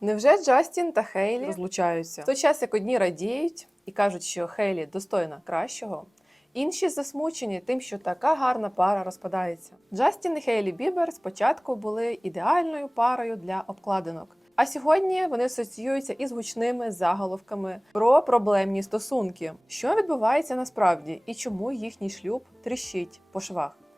Невже Джастін та Хейлі розлучаються? В той час, як одні радіють і кажуть, що Хейлі достойна кращого, інші засмучені тим, що така гарна пара розпадається. Джастін і Хейлі Бібер спочатку були ідеальною парою для обкладинок. А сьогодні вони асоціюються із гучними заголовками про проблемні стосунки. Що відбувається насправді і чому їхній шлюб тріщить по швах?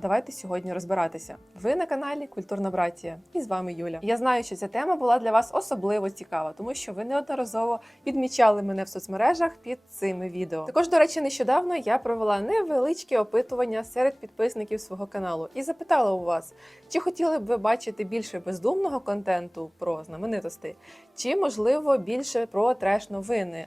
Давайте сьогодні розбиратися. Ви на каналі Культурна Братія, і з вами Юля. Я знаю, що ця тема була для вас особливо цікава, тому що ви неодноразово відмічали мене в соцмережах під цими відео. Також, до речі, нещодавно я провела невеличке опитування серед підписників свого каналу і запитала у вас, чи хотіли б ви бачити більше бездумного контенту про знаменитості, чи можливо більше про треш-новини,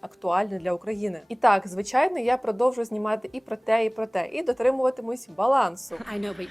актуальні для України. І так, звичайно, я продовжу знімати і про те, і про те, і дотримуватимусь балансу. Know, but?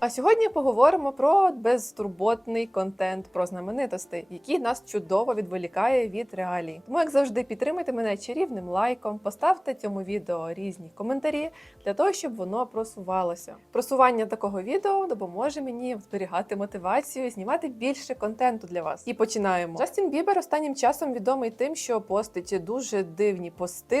А сьогодні поговоримо про безтурботний контент про знаменитості, який нас чудово відволікає від реалій. Тому, як завжди, підтримайте мене чарівним лайком, поставте цьому відео різні коментарі для того, щоб воно просувалося. Просування такого відео допоможе мені зберігати мотивацію, знімати більше контенту для вас. І починаємо. Джастін Бібер останнім часом відомий тим, що постить дуже дивні пости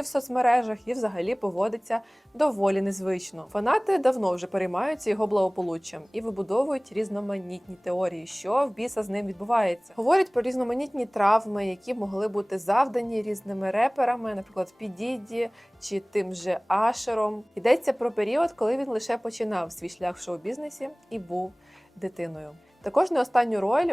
в соцмережах і взагалі поводиться доволі незвично. Фанати давно вже переймаються його благополуччям і вибудовують різноманітні теорії, що в біса з ним відбувається. Говорять про різноманітні травми, які могли бути завдані різними реперами, наприклад, Підіді чи тим же Ашером. Йдеться про період, коли він лише починав свій шлях в шоу-бізнесі і був дитиною. Також не останню роль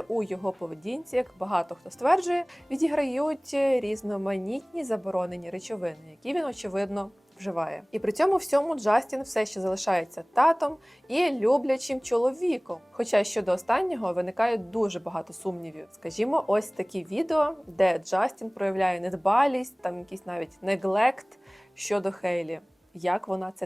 у його поведінці, як багато хто стверджує, відіграють різноманітні заборонені речовини, які він очевидно вживає. І при цьому всьому Джастін все ще залишається татом і люблячим чоловіком. Хоча щодо останнього виникає дуже багато сумнівів. Скажімо, ось такі відео, де Джастін проявляє недбалість, там якийсь навіть неглект щодо Хейлі. Як вона це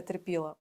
терпіла?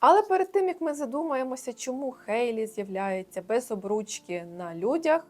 Але перед тим як ми задумаємося, чому Хейлі з'являється без обручки на людях.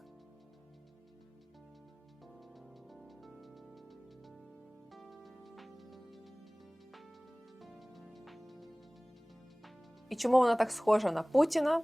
І чому вона так схожа на Путіна?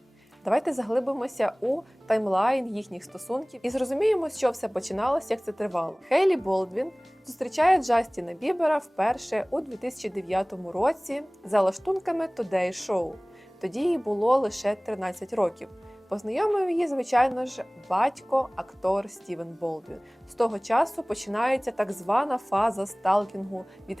Давайте заглибимося у таймлайн їхніх стосунків і зрозуміємо, з чого все починалося, як це тривало. Хейлі Болдвін зустрічає Джастіна Бібера вперше у 2009 році за лаштунками Today Show. Тоді їй було лише 13 років. Познайомив її, звичайно ж, батько, актор Стівен Болдвін. З того часу починається так звана фаза сталкінгу від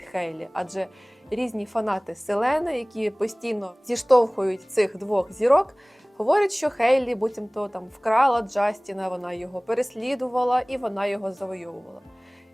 Хейлі, адже різні фанати Селени, які постійно зіштовхують цих двох зірок, говорять, що Хейлі буцімто там вкрала Джастіна, вона його переслідувала і вона його завойовувала.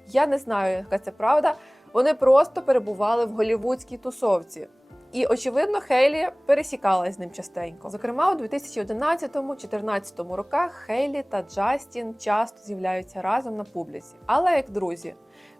Я не знаю, яка це правда. Вони просто перебували в голівудській тусовці. І очевидно, Хейлі пересікалась з ним частенько. Зокрема, у 2011-2014 роках Хейлі та Джастін часто з'являються разом на публіці, але як друзі.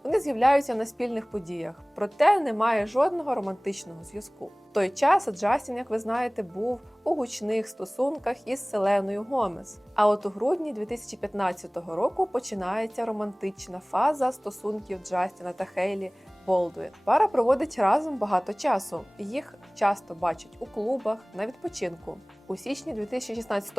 Вони з'являються на спільних подіях, проте немає жодного романтичного зв'язку. В той час Джастін, як ви знаєте, був у гучних стосунках із Селеною Гомес. А от у грудні 2015 року починається романтична фаза стосунків Джастіна та Хейлі Болдуін. Пара проводить разом багато часу. Їх часто бачать у клубах на відпочинку. У січні 2016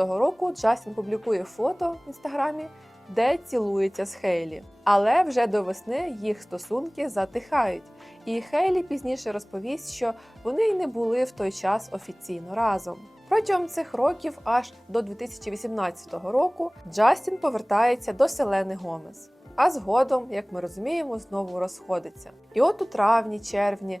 року Джастін публікує фото в інстаграмі, де цілується з Хейлі. Але вже до весни їх стосунки затихають. І Хейлі пізніше розповість, що вони й не були в той час офіційно разом. Протягом цих років, аж до 2018 року, Джастін повертається до Селени Гомес. а згодом, як ми розуміємо, знову розходиться. І от у травні-червні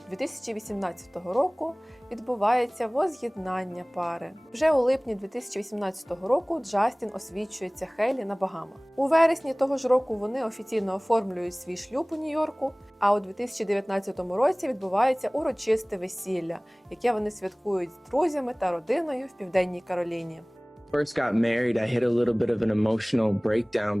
2018 року відбувається воз'єднання пари. Вже у липні 2018 року Джастін освічується Хейлі на Багамах. У вересні того ж року вони офіційно оформлюють свій шлюб у Нью-Йорку. А у 2019 році відбувається урочисте весілля, яке вони святкують з друзями та родиною в південній Кароліні. first got married, I hit a little bit of an emotional breakdown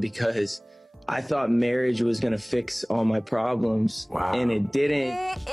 because I thought marriage was going to fix all my problems. Wow. And it didn't. He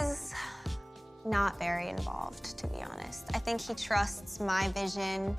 is not very involved, to be honest. I think he trusts my vision.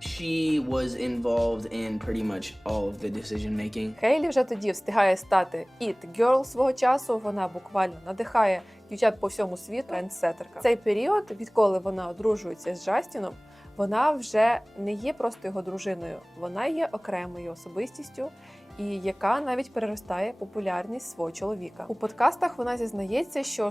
She was involved in pretty much all of the decision making. Хейлі вже тоді встигає стати it girl свого часу. Вона буквально надихає дівчат по всьому світу. Трендсетерка. Цей період, відколи вона одружується з Джастіном, вона вже не є просто його дружиною, вона є окремою особистістю. І яка навіть переростає популярність свого чоловіка у подкастах. Вона зізнається, що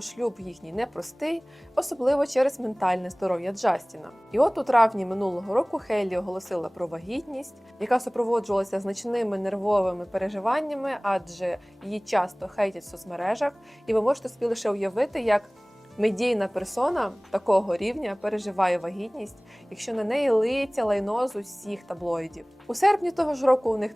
шлюб їхній непростий, особливо через ментальне здоров'я Джастіна. І от у травні минулого року Хейлі оголосила про вагітність, яка супроводжувалася значними нервовими переживаннями, адже її часто хейтять в соцмережах, і ви можете собі лише уявити, як медійна персона такого рівня переживає вагітність, якщо на неї лиється лайно з усіх таблоїдів. У серпні того ж року у них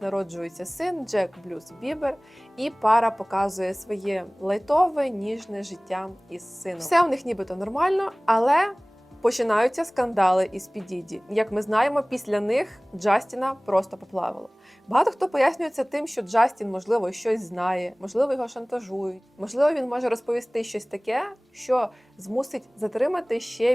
народжується син Джек Блюз Бібер, і пара показує своє лайтове ніжне життя із сином. Все у них нібито нормально, але починаються скандали із Підіді. Як ми знаємо, після них Джастіна просто поплавило. Багато хто пояснює це тим, що Джастін, можливо, щось знає, можливо, його шантажують, можливо, він може розповісти щось таке, що змусить затримати ще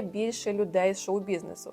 більше людей з шоу-бізнесу.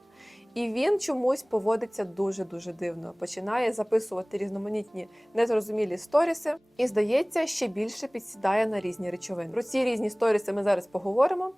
І він чомусь поводиться дуже дуже дивно. Починає записувати різноманітні незрозумілі сторіси, і здається, ще більше підсідає на різні речовини. Про ці різні сторіси ми зараз поговоримо.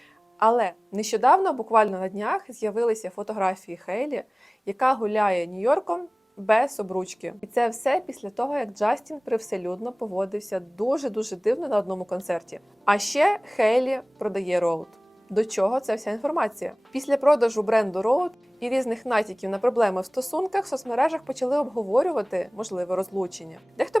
Але нещодавно, буквально на днях, з'явилися фотографії Хейлі, яка гуляє Нью-Йорком без обручки. І це все після того, як Джастін привселюдно поводився дуже дуже дивно на одному концерті. А ще Хейлі продає роуд. До чого ця вся інформація? Після продажу бренду Road і різних натяків на проблеми в стосунках в соцмережах почали обговорювати можливе розлучення. Дехто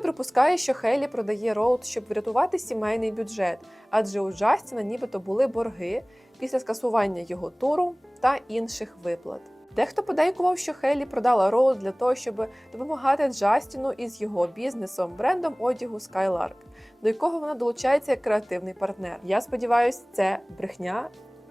припускає, що Хейлі продає Road, щоб врятувати сімейний бюджет, адже у Джастіна нібито були борги після скасування його туру та інших виплат. Дехто подейкував, що Хейлі продала Роуд для того, щоб допомагати Джастіну із його бізнесом, брендом одягу Skylark, до якого вона долучається як креативний партнер. Я сподіваюся, це брехня,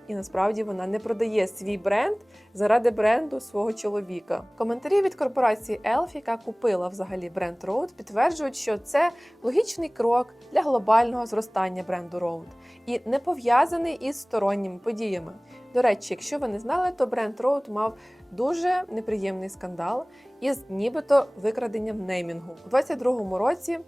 і насправді вона не продає свій бренд заради бренду свого чоловіка. Коментарі від корпорації Elf, яка купила взагалі бренд Road, підтверджують, що це логічний крок для глобального зростання бренду Road і не пов'язаний із сторонніми подіями. До речі, якщо ви не знали, то бренд Road мав дуже неприємний скандал із нібито викраденням неймінгу. У 22-му році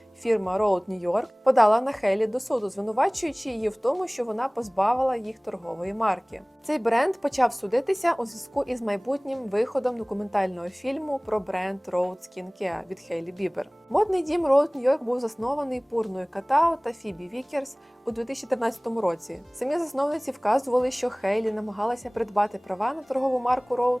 фірма Road New York подала на Хейлі до суду, звинувачуючи її в тому, що вона позбавила їх торгової марки. Цей бренд почав судитися у зв'язку із майбутнім виходом документального фільму про бренд Road Skincare від Хейлі Бібер. Модний дім Road New York був заснований Пурною Катао та Фібі Вікерс у 2014 році. Самі засновниці вказували, що Хейлі намагалася придбати права на торгову марку Road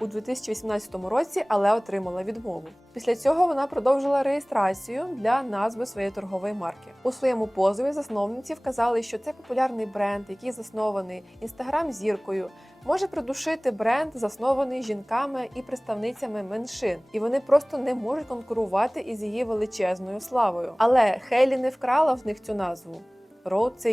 у 2018 році, але отримала відмову. Після цього вона продовжила реєстрацію для назви своєї торгової марки. У своєму позові засновниці вказали, що це популярний бренд, який заснований інстаграм-зіркою, може придушити бренд, заснований жінками і представницями меншин, і вони просто не можуть конкурувати із її величезною славою. Але Хейлі не вкрала в них цю назву. Роуд це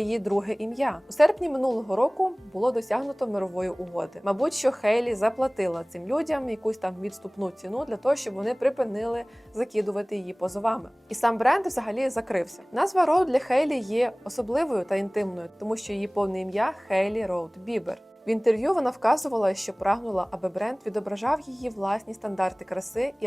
її друге ім'я. У серпні минулого року було досягнуто мирової угоди. Мабуть, що Хейлі заплатила цим людям якусь там відступну ціну для того, щоб вони припинили закидувати її позовами. І сам бренд взагалі закрився. Назва Роуд для Хейлі є особливою та інтимною, тому що її повне ім'я Хейлі Роуд Бібер. В інтерв'ю вона вказувала, що прагнула, аби бренд відображав її власні стандарти краси і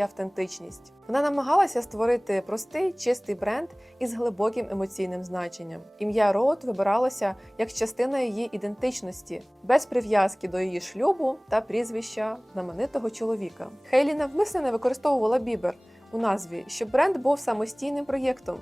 автентичність. Вона намагалася створити простий, чистий бренд із глибоким емоційним значенням. Ім'я Роуд вибиралося як частина її ідентичності, без прив'язки до її шлюбу та прізвища знаменитого чоловіка. Хейлі навмисно не використовувала Бібер у назві, щоб бренд був самостійним проєктом.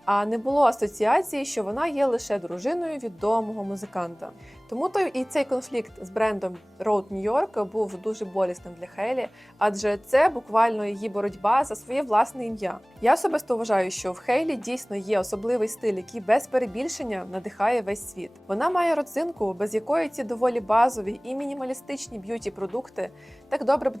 А не було асоціації, що вона є лише дружиною відомого музиканта. Тому той і цей конфлікт з брендом Road New York був дуже болісним для Хейлі, адже це буквально її боротьба за своє власне ім'я. Я особисто вважаю, що в Хейлі дійсно є особливий стиль, який без перебільшення надихає весь світ. Вона має родзинку, без якої ці доволі базові і мінімалістичні б'юті-продукти так добре б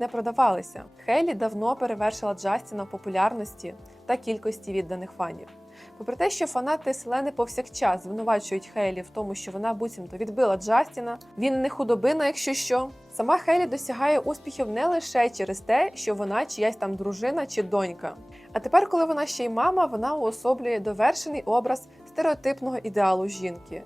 не продавалися. Хейлі давно перевершила Джастіна в популярності та кількості відданих фанів. Попри те, що фанати Селени повсякчас звинувачують Хейлі в тому, що вона буцімто відбила Джастіна, він не худобина, якщо що. Сама Хейлі досягає успіхів не лише через те, що вона чиясь там дружина чи донька. А тепер, коли вона ще й мама, вона уособлює довершений образ стереотипного ідеалу жінки.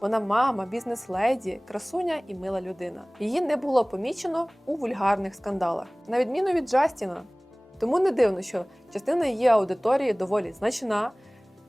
Вона мама, бізнес-леді, красуня і мила людина. Її не було помічено у вульгарних скандалах, на відміну від Джастіна. Тому не дивно, що частина її аудиторії доволі значна.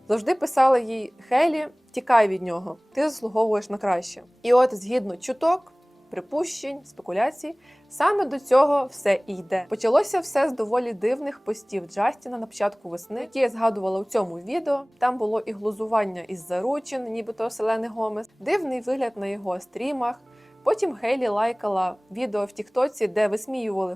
Завжди писала їй Хейлі, тікай від нього, ти заслуговуєш на краще. І от, згідно чуток, припущень, спекуляцій, саме до цього все і йде. Почалося все з доволі дивних постів Джастіна на початку весни, які я згадувала у цьому відео. Там було і глузування із заручин, нібито Селени Гомес, дивний вигляд на його стрімах. Потім Хейлі лайкала відео в Тіктоці, де висміювали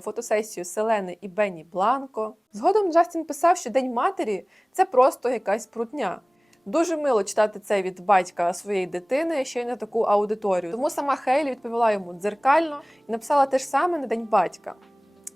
фотосесію Селени і Бенні Бланко. Згодом Джастін писав, що День матері це просто якась прутня. Дуже мило читати це від батька своєї дитини ще й на таку аудиторію. Тому сама Хейлі відповіла йому дзеркально і написала те ж саме на День батька.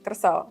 Красава.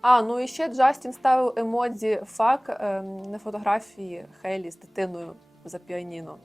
А, ну і ще Джастін ставив емодзі фак ем, на фотографії Хейлі з дитиною за піаніно.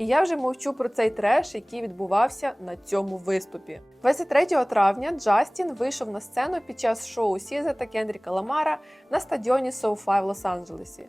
І я вже мовчу про цей треш, який відбувався на цьому виступі. 23 травня Джастін вийшов на сцену під час шоу Сіза та Кендріка Ламара на стадіоні SoFi в Лос-Анджелесі.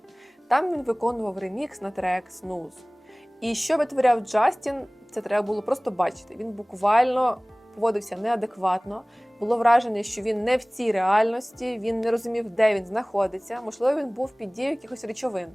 Там він виконував ремікс на трек Snooze. І що витворяв Джастін, це треба було просто бачити. Він буквально поводився неадекватно. Було враження, що він не в цій реальності, він не розумів, де він знаходиться. Можливо, він був під дією якихось речовин.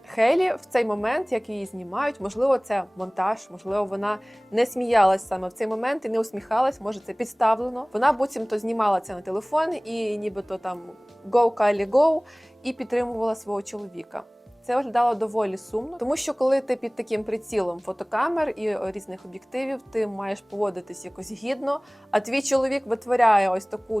Хейлі в цей момент, як її знімають, можливо, це монтаж, можливо, вона не сміялась саме в цей момент і не усміхалась, може це підставлено. Вона буцімто знімала це на телефон і нібито там «Go, Kylie, go» і підтримувала свого чоловіка. Це виглядало доволі сумно, тому що коли ти під таким прицілом фотокамер і різних об'єктивів, ти маєш поводитись якось гідно, а твій чоловік витворяє ось таку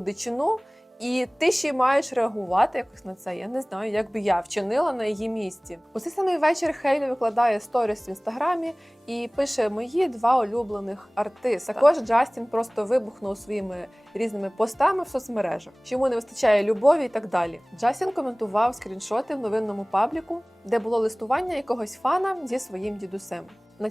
дичину. І ти ще й маєш реагувати якось на це. Я не знаю, як би я вчинила на її місці. У самий вечір Хейлі викладає сторіс в інстаграмі і пише мої два улюблених артиста. Також Джастін просто вибухнув своїми різними постами в соцмережах, що йому не вистачає любові і так далі. Джастін коментував скріншоти в новинному пабліку, де було листування якогось фана зі своїм дідусем. На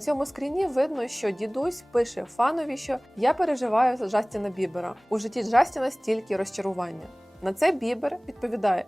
цьому скріні видно, що дідусь пише фанові, що я переживаю за Джастіна Бібера. У житті Джастіна стільки розчарування. На це Бібер відповідає: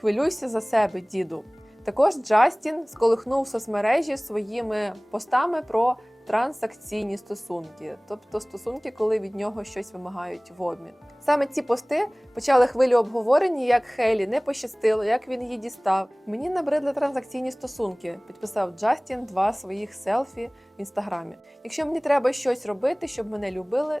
Хвилюйся за себе, діду. Також Джастін сколихнув соцмережі своїми постами про транзакційні стосунки, тобто стосунки, коли від нього щось вимагають в обмін. Саме ці пости почали хвилю обговорення, як Хейлі не пощастило, як він її дістав. Мені набридли транзакційні стосунки. Підписав Джастін два своїх селфі в інстаграмі. Якщо мені треба щось робити, щоб мене любили,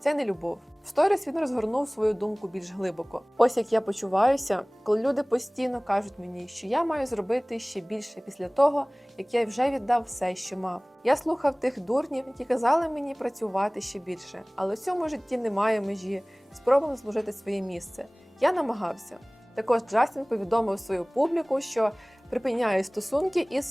це не любов. В сторіс він розгорнув свою думку більш глибоко. Ось як я почуваюся, коли люди постійно кажуть мені, що я маю зробити ще більше після того, як я вже віддав все, що мав. Я слухав тих дурнів, які казали мені працювати ще більше, але в цьому житті немає межі. Спробував служити своє місце. Я намагався. Також Джастін повідомив свою публіку, що припиняє стосунки із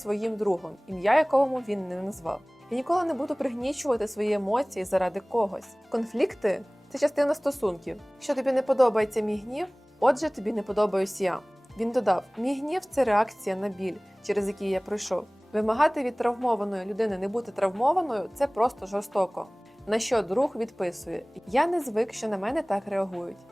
своїм другом, ім'я якому він не назвав. Я ніколи не буду пригнічувати свої емоції заради когось. Конфлікти це частина стосунків. Якщо тобі не подобається мій гнів, отже, тобі не подобаюсь я. Він додав: мій гнів це реакція на біль, через який я пройшов. Вимагати від травмованої людини не бути травмованою це просто жорстоко. На що друг відписує: Я не звик, що на мене так реагують.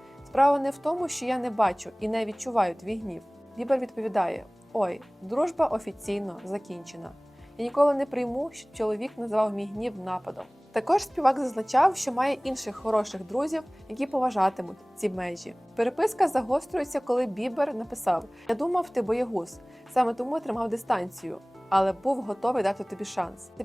Справа не в тому, що я не бачу і не відчуваю твій гнів. Бібер відповідає: Ой, дружба офіційно закінчена. Я ніколи не прийму, щоб чоловік називав мій гнів нападом. Також співак зазначав, що має інших хороших друзів, які поважатимуть ці межі. Переписка загострюється, коли Бібер написав: Я думав, ти боєгуз, саме тому тримав дистанцію, але був готовий дати тобі шанс. Це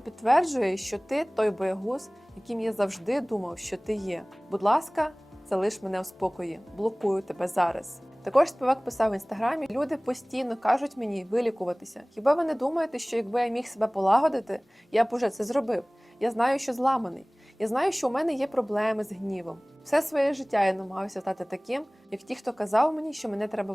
підтверджує, що ти той боєгуз, яким я завжди думав, що ти є. Будь ласка, залиш мене в спокої, блокую тебе зараз. Також співак писав в інстаграмі: люди постійно кажуть мені вилікуватися. Хіба ви не думаєте, що якби я міг себе полагодити, я б уже це зробив? Я знаю, що зламаний. Я знаю, що у мене є проблеми з гнівом. Все своє життя я намагався стати таким, як ті, хто казав мені, що мене треба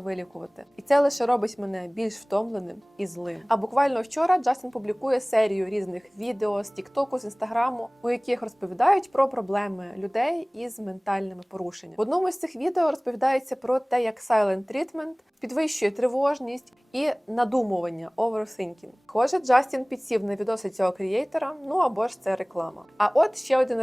вилікувати. І це лише робить мене більш втомленим і злим. А буквально вчора Джастін публікує серію різних відео з Тіктоку, з інстаграму, у яких розповідають про проблеми людей із ментальними порушеннями. В одному з цих відео розповідається про те, як silent treatment підвищує тривожність і надумування overthinking. Схоже, Джастін підсів на відоси цього креатора, ну або ж це реклама. А от ще один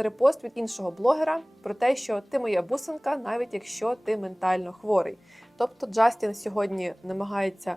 репост від іншого блогера про те, що ти моя бусинка, навіть якщо ти ментально хворий. Тобто Джастін сьогодні намагається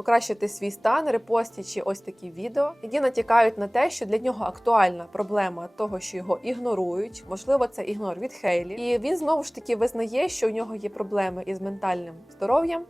покращити свій стан, репостячи ось такі відео, які натякають на те, що для нього актуальна проблема того, що його ігнорують. Можливо, це ігнор від Хейлі. І він знову ж таки визнає, що у нього є проблеми із ментальним здоров'ям.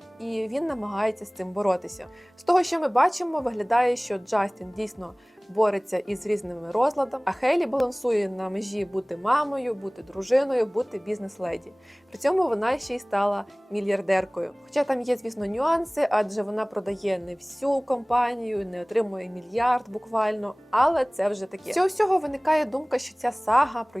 І він намагається з цим боротися. З того, що ми бачимо, виглядає, що Джастін дійсно бореться із різними розладами, а Хейлі балансує на межі бути мамою, бути дружиною, бути бізнес-леді. При цьому вона ще й стала мільярдеркою. Хоча там є, звісно, нюанси, адже вона продає не всю компанію, не отримує мільярд буквально, але це вже таке. Цього всього виникає думка, що ця сага про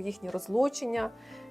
їхнє розлучення.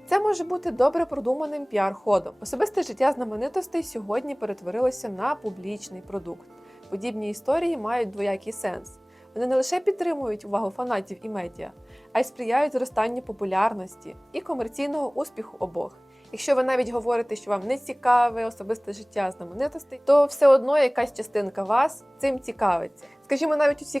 Це може бути добре продуманим піар-ходом. Особисте життя знаменитостей сьогодні перетворилося на публічний продукт. Подібні історії мають двоякий сенс. Вони не лише підтримують увагу фанатів і медіа, а й сприяють зростанню популярності і комерційного успіху обох. Якщо ви навіть говорите, що вам не цікаве особисте життя знаменитостей, то все одно якась частинка вас цим цікавиться. Скажімо, навіть у цій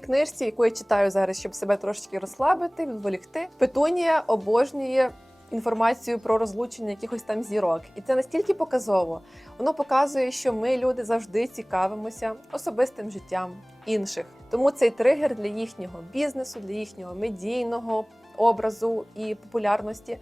книжці, яку я читаю зараз, щоб себе трошечки розслабити, відволікти, Петунія обожнює інформацію про розлучення якихось там зірок, і це настільки показово. Воно показує, що ми, люди, завжди цікавимося особистим життям інших. Тому цей тригер для їхнього бізнесу, для їхнього медійного образу і популярності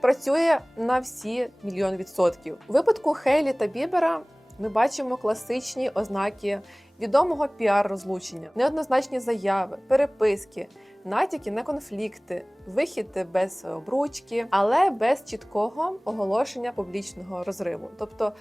працює на всі мільйон відсотків. У випадку Хейлі та Бібера ми бачимо класичні ознаки відомого піар-розлучення, неоднозначні заяви, переписки. Натяки на конфлікти, вихід без обручки, але без чіткого оголошення публічного розриву. Тобто,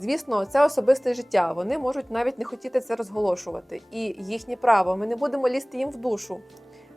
звісно, це особисте життя. Вони можуть навіть не хотіти це розголошувати, і їхнє право. Ми не будемо лізти їм в душу.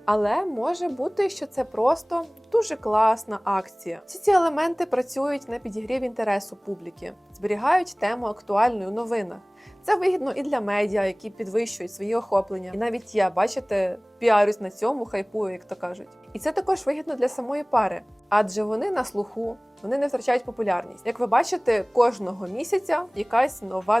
Але може бути, що це просто дуже класна акція. Всі ці елементи працюють на підігрів інтересу публіки, зберігають тему актуальною у новинах. Це вигідно і для медіа, які підвищують свої охоплення. І навіть я, бачите, піарюсь на цьому, хайпую, як то кажуть. І це також вигідно для самої пари, адже вони на слуху, вони не втрачають популярність. Як ви бачите, кожного місяця якась нова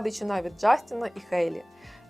дичина від Джастіна і Хейлі.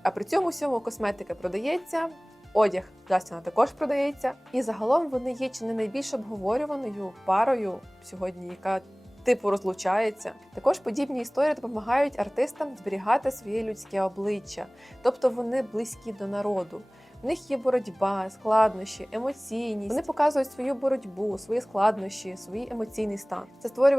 А при цьому всьому косметика продається. Одяг Джастіна також продається, і загалом вони є чи не найбільш обговорюваною парою сьогодні, яка типу розлучається. Також подібні історії допомагають артистам зберігати своє людське обличчя, тобто вони близькі до народу. В них є боротьба, складнощі, емоційність. Вони показують свою боротьбу, свої складнощі, свій емоційний стан. Це створює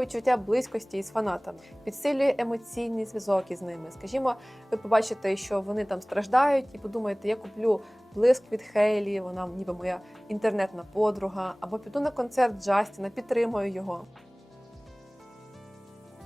відчуття близькості із фанатами, підсилює емоційний зв'язок із ними. Скажімо, ви побачите, що вони там страждають, і подумаєте, я куплю блиск від Хейлі, вона ніби моя інтернетна подруга, або піду на концерт Джастіна, підтримую його.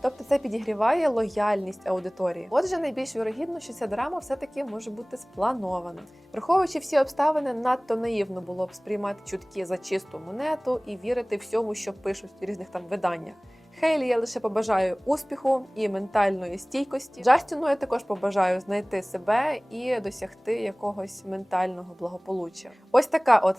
Тобто це підігріває лояльність аудиторії. Отже, найбільш вірогідно, що ця драма все-таки може бути спланована. Враховуючи всі обставини, надто наївно було б сприймати чутки за чисту монету і вірити всьому, що пишуть в різних там виданнях. Хейлі я лише побажаю успіху і ментальної стійкості. Джастіну я також побажаю знайти себе і досягти якогось ментального благополуччя. Ось така от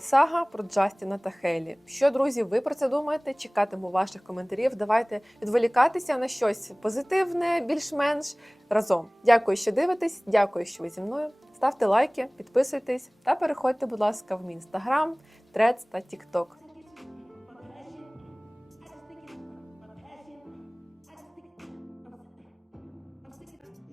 сага про Джастіна та Хейлі. Що, друзі, ви про це думаєте? Чекатиму ваших коментарів. Давайте відволікатися на щось позитивне, більш-менш разом. Дякую, що дивитесь. Дякую, що ви зі мною. Ставте лайки, підписуйтесь та переходьте, будь ласка, в мій інстаграм, трец та тікток.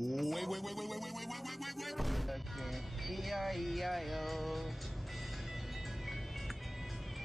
Wait, wait, wait, wait, wait, wait, wait, wait, wait, wait, wait. E-I-E-I-O.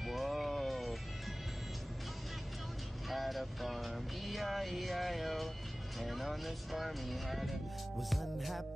Whoa. Had a farm, E-I-E-I-O. And on this farm he had a... was unhappy